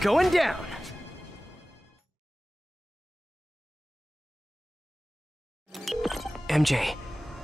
going down. MJ,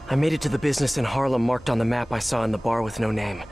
I made it to the business in Harlem marked on the map I saw in the bar with no name.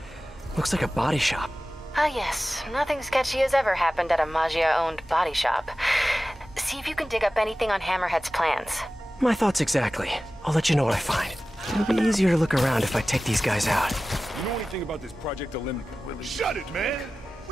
Looks like a body shop. Ah, yes. Nothing sketchy has ever happened at a Maggia-owned body shop. See if you can dig up anything on Hammerhead's plans. My thoughts exactly. I'll let you know what I find. It'll be easier to look around if I take these guys out. You know anything about this Project Eliminate, Willie? Shut it, man!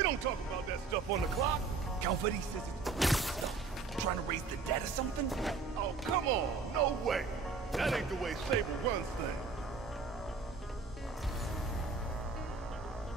We don't talk about that stuff on the clock. Calvary says it's stuff. trying to raise the dead or something? Oh, come on! No way! That ain't the way Sable runs things.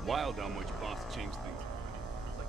Wild how much Boss changed things. It's like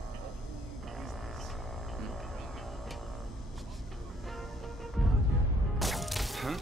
a. Huh?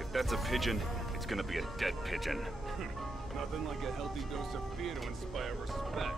If that's a pigeon, it's gonna be a dead pigeon. Hmm. Nothing like a healthy dose of fear to inspire respect.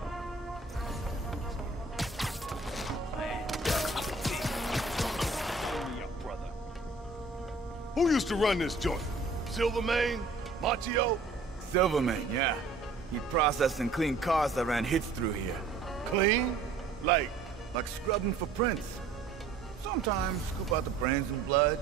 Who used to run this joint? Silvermane? Machio? Silvermane, yeah. He processed and cleaned cars that ran hits through here. Clean? Like, Like scrubbing for prints. Sometimes scoop out the brains and blood.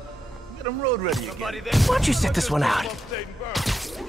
Get them road ready again. Why don't you set this one out? upstate and burn.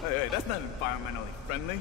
Hey, hey, that's not environmentally friendly.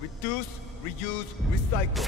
Reduce, reuse, recycle.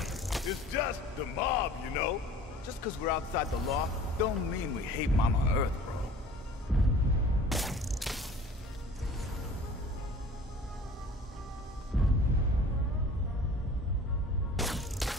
It's just the mob, you know? Just because we're outside the law, don't mean we hate Mama Earth, bro.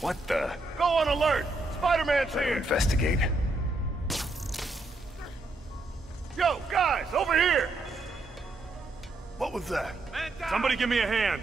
What the? Go on alert! Spider-Man's here! Investigate. Yo, guys, over here! What was that? Somebody give me a hand.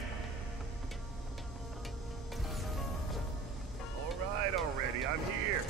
All right already, I'm here.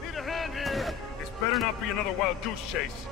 Need a hand here! This better not be another wild goose chase.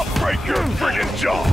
I'll break your friggin' jaw!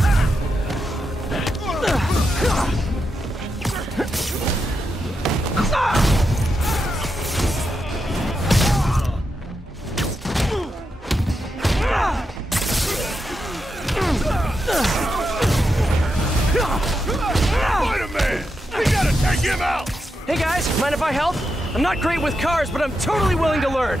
Spider-Man! We gotta take him out! Hey guys, mind if I help? I'm not great with cars, but I'm totally willing to learn.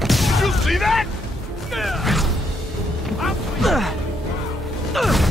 Did you see that? Taking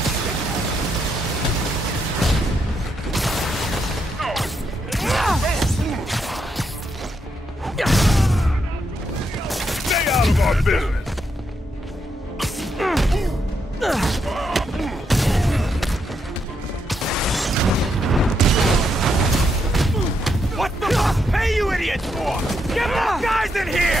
idiots for? Get more guys in here!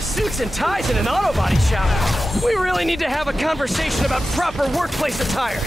Suits and ties in an auto body shop. We really need to have a conversation about proper workplace attire.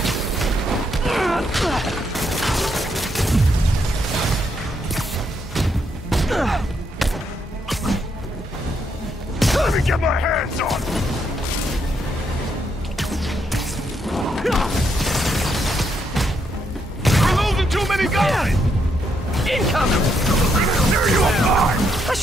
Let me get my hands on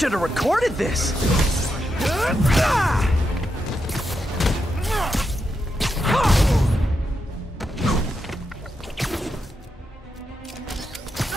should have recorded this. The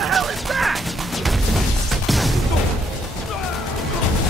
hell is that?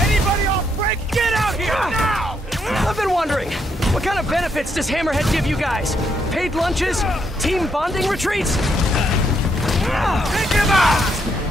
Anybody off break? Get out here now! I've been wondering, what kind of benefits does Hammerhead give you guys? Paid lunches? Team bonding retreats? Take him out!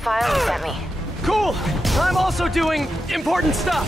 File you sent me. Cool! I'm also doing important stuff.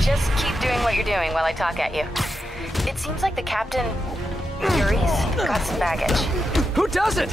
Just keep doing what you're doing while I talk at you. It seems like the captain, Yuri's, got some baggage. Who doesn't?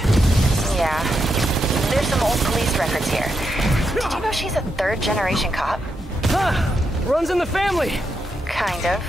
Yeah. There's some old police records here. Did you know she's a third generation cop? Huh. Runs in the family. Kind of.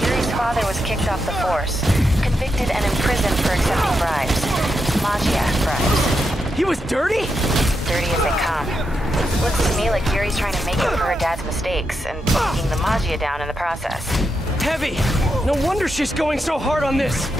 Yuri's father was kicked off the force, convicted and imprisoned for accepting bribes. Maggia bribes. He was dirty? Dirty as they come. Looks to me like Yuri's trying to make up for her dad's mistakes and taking the Maggia down in the process. Heavy. No wonder she's going so hard on this.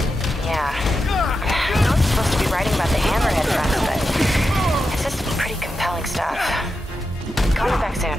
Yeah. I know I'm supposed to be writing about the Hammerhead front, but it's just pretty compelling stuff. Call me back soon.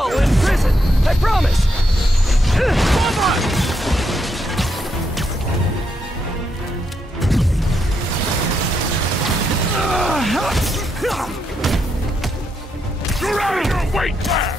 skull in prison. I promise. On! You're out of your weight class!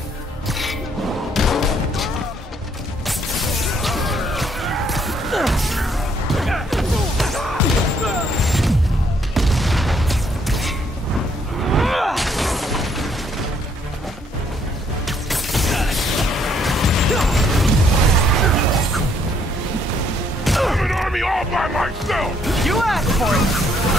I'm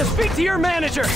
to speak to your manager. Come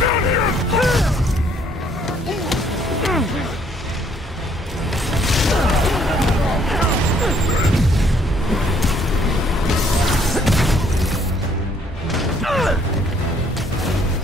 down here!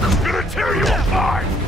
I'm gonna tear you apart!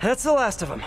That's the last of them.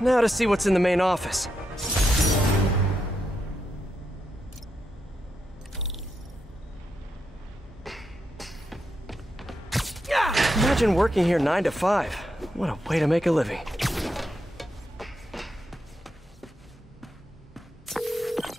Now to see what's in the main office. Imagine working here 9 to 5. What a way to make a living.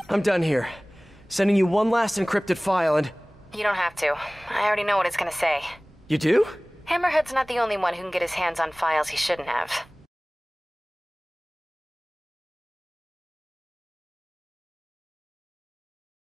I'm done here. Sending you one last encrypted file and... You don't have to. I already know what it's gonna say. You do? Hammerhead's not the only one who can get his hands on files he shouldn't have.